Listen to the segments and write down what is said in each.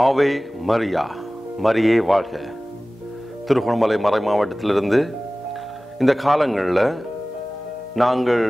ஆவே மரியா மரியே வாழ்க. திருகோணமலை மறை மாவட்டத்திலிருந்து இந்த காலங்களில் நாங்கள்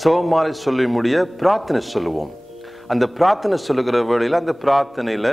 சோமாலை சொல்லி முடிய பிரார்த்தனை சொல்லுவோம். அந்த பிரார்த்தனை சொல்லுகிற வேளையில் அந்த பிரார்த்தனையில்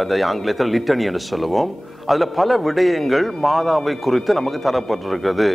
அந்த ஆங்கிலத்தில் லிட்டனி என்று சொல்லுவோம். அதில் பல விடயங்கள் மாதாவை குறித்து நமக்கு தரப்பட்டிருக்கிறது.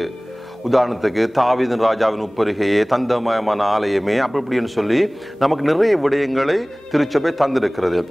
உதாரணத்துக்கு தாவிதன் ராஜாவின் உப்பருகையே தந்தமயமான ஆலயமே அப்படி இப்படின்னு சொல்லி நமக்கு நிறைய விடயங்களை திருச்சபை தந்திருக்கிறது.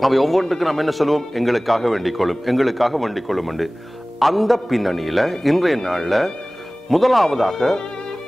அவை ஒவ்வொன்றுக்கும் நம்ம என்ன சொல்லுவோம்? எங்களுக்காக வேண்டிக் கொள்ளும் எங்களுக்காக வேண்டிக் கொள்ளும் என்று. அந்த பின்னணியில் இன்றைய நாளில் முதலாவதாக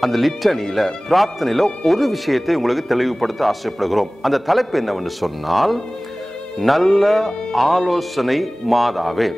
அந்த லிட்டணியில் பிரார்த்தனையில் ஒரு விஷயத்தை உங்களுக்கு தெளிவுபடுத்த ஆசைப்படுகிறோம். அந்த தலைப்பு என்னவென்று சொன்னால் நல்ல ஆலோசனை மாதாவே.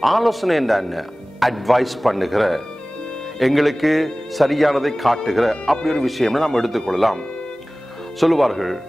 ஆலோசனை என்ற என்ன? அட்வைஸ் பண்ணுகிற எங்களுக்கு சரியானதை காட்டுகிற அப்படி ஒரு விஷயம் நாம் எடுத்துக்கொள்ளலாம். சொல்லுவார்கள்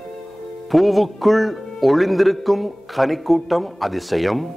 பூவுக்குள் ஒளிந்திருக்கும் கனிக்கூட்டம் அதிசயம்.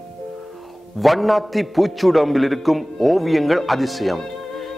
வண்ணாத்தி பூச்சுடம்பில் இருக்கும் ஓவியங்கள் அதிசயம்.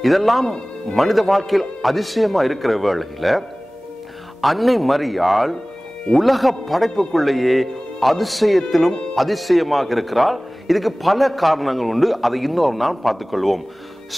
இதெல்லாம் மனித வாழ்க்கையில் அதிசயமா இருக்கிற வேளையில அன்னை மரியாள் உலக படைப்புக்குள்ளேயே அதிசயத்திலும் அதிசயமாக இருக்கிறாள். இதுக்கு பல காரணங்கள் உண்டு. அதை இன்னொரு நாள் பார்த்துக்கொள்வோம்.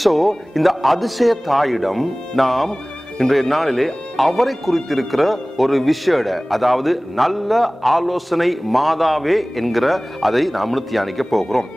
சோ இந்த அதிசய தாயிடம் நாம் இன்றைய நாளிலே அவரை குறித்திருக்கிற ஒரு விஷயட அதாவது நல்ல ஆலோசனை மாதாவே என்கிற அதை நாம் தியானிக்க போகிறோம்.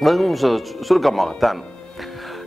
மிகவும் சு- சுருக்கமாகத்தான்.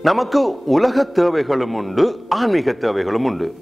நமக்கு உலக தேவைகளும் உண்டு ஆன்மீக தேவைகளும் உண்டு.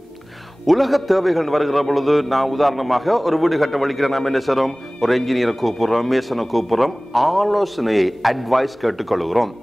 உலக தேவைகள் வருகிற பொழுது நான் உதாரணமாக ஒரு வீடு கட்ட வலிக்கிற நாம் என்ன செய்கிறோம் ஒரு என்ஜினியரை கூப்பிடுறோம் மேசனை கூப்பிடுறோம் ஆலோசனையை அட்வைஸ் கேட்டுக்கொள்கிறோம்.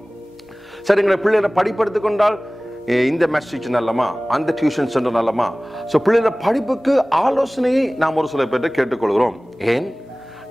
சரி எங்களை பிள்ளைகளை படிப்படுத்திக் கொண்டால் இந்த மெசேஜ் நல்லமா? அந்த டியூஷன் சென்டர் நல்லமா? ஸோ பிள்ளைகள படிப்புக்கு ஆலோசனையை நாம் ஒரு சில பேர்கிட்ட கேட்டுக்கொள்கிறோம். ஏன்?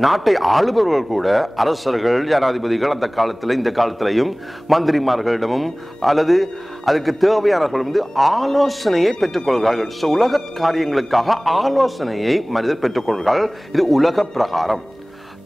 நாட்டை ஆளுபவர்கள் கூட அரசர்கள் ஜனாதிபதிகள் அந்த காலத்தில் இந்த காலத்திலையும் மந்திரிமார்களிடமும் அல்லது அதுக்கு தேவையானவர்கள் வந்து ஆலோசனையை பெற்றுக்கொள்கிறார்கள். ஸோ உலக காரியங்களுக்காக ஆலோசனையை மனிதர் பெற்றுக்கொள்கிறார்கள் இது உலக பிரகாரம்.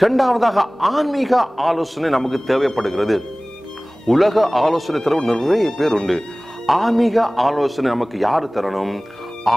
ரெண்டாவதாக ஆன்மீக ஆலோசனை நமக்கு தேவைப்படுகிறது. உலக ஆலோசனை தரவு நிறைய பேர் உண்டு. ஆன்மீக ஆலோசனை நமக்கு யார் தரணும்?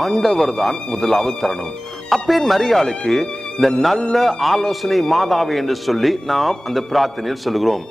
ஆண்டவர் தான் முதலாவது தரணும். அப்பேன் மரியாளுக்கு இந்த நல்ல ஆலோசனை மாதாவே என்று சொல்லி நாம் அந்த பிரார்த்தனையில் சொல்லுகிறோம்.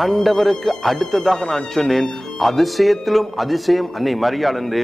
ஆண்டவருக்கு அடுத்ததாக நான் சொன்னேன் அதிசயத்திலும் அதிசயம் அன்னை மரியாள் என்று.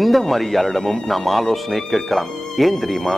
இந்த மரியாளிடமும் நாம் ஆலோசனை கேட்கலாம். ஏன் தெரியுமா?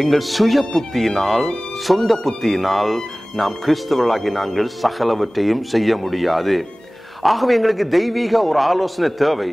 எங்கள் சுய புத்தியினால் சொந்த புத்தியினால் நாம் கிறிஸ்தவர்களாகி நாங்கள் சகலவற்றையும் செய்ய முடியாது. ஆகவே எங்களுக்கு தெய்வீக ஒரு ஆலோசனை தேவை.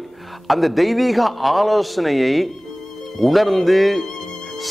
அந்த தெய்வீக ஆலோசனையை உணர்ந்து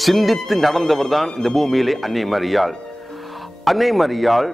சிந்தித்து நடந்தவர் தான் இந்த பூமியிலே அன்னை மரியாள். அன்னை மரியாள்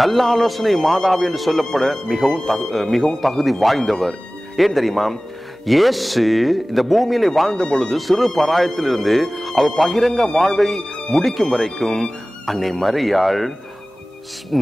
நல்ல ஆலோசனை மாதாவி என்று சொல்லப்பட மிகவும் தகு மிகவும் தகுதி வாய்ந்தவர். ஏன் தெரியுமா? இயேசு இந்த பூமியிலே வாழ்ந்த பொழுது சிறு பராயத்திலிருந்து அவர் பகிரங்க வாழ்வை முடிக்கும் வரைக்கும் அன்னை மரியாள்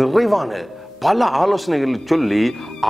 நிறைவான பல ஆலோசனைகள் சொல்லி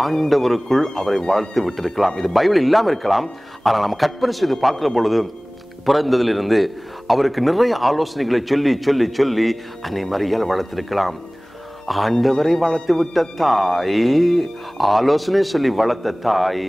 ஆண்டவருக்குள் அவரை வாழ்த்து விட்டிருக்கலாம். இது பைபிள் இல்லாமல் இருக்கலாம். ஆனால் நம்ம கற்பனை செய்து பார்க்குற பொழுது பிறந்ததிலிருந்து அவருக்கு நிறைய ஆலோசனைகளை சொல்லி சொல்லி சொல்லி அன்னை மரியாள் வளர்த்திருக்கலாம். ஆண்டவரை வளர்த்து விட்ட தாய் ஆலோசனை சொல்லி வளர்த்த தாய்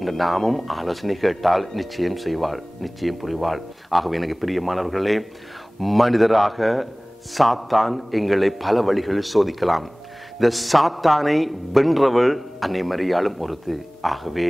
இந்த நாமும் ஆலோசனை கேட்டால் நிச்சயம் செய்வாள் நிச்சயம் புரிவாள். ஆகவே எனக்கு பிரியமானவர்களே மனிதராக சாத்தான் எங்களை பல வழிகளில் சோதிக்கலாம். இந்த சாத்தானை வென்றவள் அன்னை மரியாளும் ஒருத்து. ஆகவே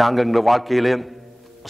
நாங்கள் எங்கள் வாழ்க்கையிலே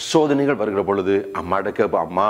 சோதனைகள் வருகிற பொழுது அம்மாட்ட கேட்போம் அம்மா.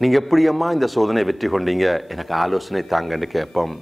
நீங்கள் எப்படியம்மா இந்த சோதனை வெற்றி கொண்டீங்க? எனக்கு ஆலோசனை தாங்கன்னு கேட்போம்.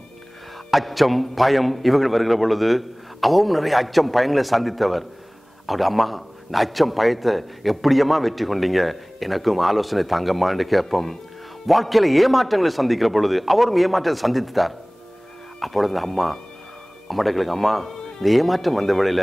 அச்சம் பயம் இவர்கள் வருகிற பொழுது அவவும் நிறைய அச்சம் பயங்களை சந்தித்தவர். அவர் அம்மா இந்த அச்சம் பயத்தை எப்படியம்மா வெற்றி கொண்டீங்க? எனக்கும் ஆலோசனை தாங்கம்மான்னு கேட்போம். வாழ்க்கையில் ஏமாற்றங்களை சந்திக்கிற பொழுது அவரும் ஏமாற்றத்தை சந்தித்தார் அப்பொழுது இந்த அம்மா அம்மாட்ட கேளுங்க அம்மா இந்த ஏமாற்றம் வந்த வேளையில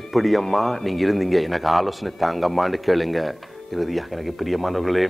எப்படி அம்மா நீங்கள் இருந்தீங்க? எனக்கு ஆலோசனை தாங்கம்மான்னு கேளுங்க. இறுதியாக எனக்கு பிரியமானவர்களே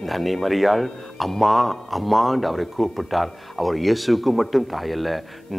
இந்த அன்னை மரியாள் அம்மா அம்மாண்டு அவரை கூப்பிட்டார். அவர் இயேசுக்கு மட்டும் தாயல்ல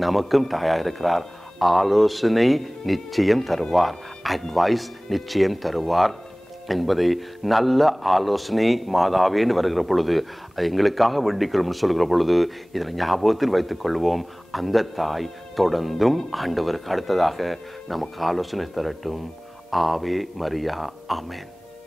நமக்கும் தாயாக இருக்கிறார். ஆலோசனை நிச்சயம் தருவார். அட்வைஸ் நிச்சயம் தருவார். என்பதை நல்ல ஆலோசனை மாதாவேன்னு வருகிற பொழுது அது எங்களுக்காக வேண்டிக்கொள்ளும்னு சொல்கிற பொழுது இதனை ஞாபகத்தில் வைத்துக் கொள்வோம். அந்த தாய் தொடர்ந்தும் ஆண்டவருக்கு அடுத்ததாக நமக்கு ஆலோசனை தரட்டும். ஆவே மரியா. ஆமேன்.